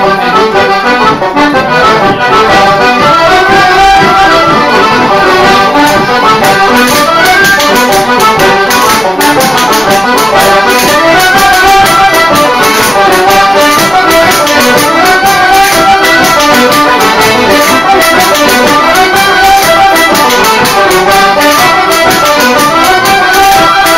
Música